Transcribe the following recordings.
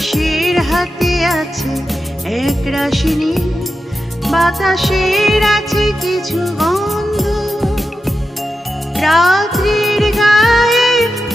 আকাশের হাতে আছে এক রাশিনী। বাতাসের আছে কিছু গন্ধ। রাত্রির গায়ে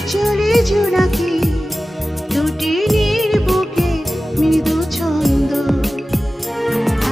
চলে জোনাকি দুটি নীর বুকে মৃদু ছন্দ।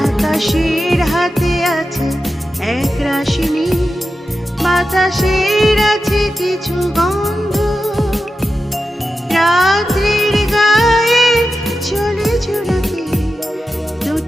আকাশের হাতে আছে এক রাশিনী। বাতাসের আছে কিছু গন্ধ।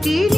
দুটি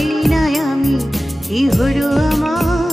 পাই আমি আমার।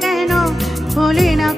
কেন না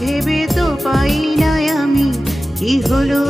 ভেবে তো পাই নাই আমি কি হলো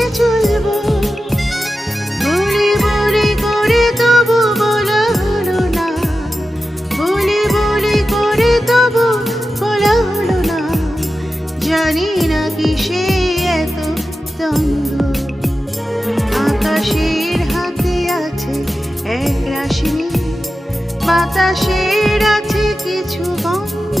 বাতাসের আছে কিছু গন্ধ।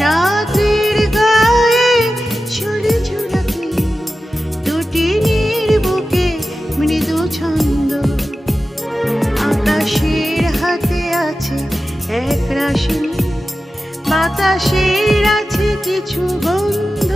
রাতের গায়ে ছড়ে ছড়াতে দুটিনের বুকে মৃদু ছন্দ। আকাশের হাতে আছে এক রাশি। বাতাসের আছে কিছু গন্ধ।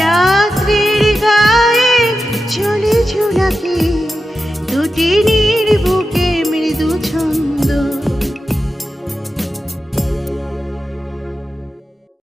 রাত্রির গায়ে চলে দুটি দুটিনের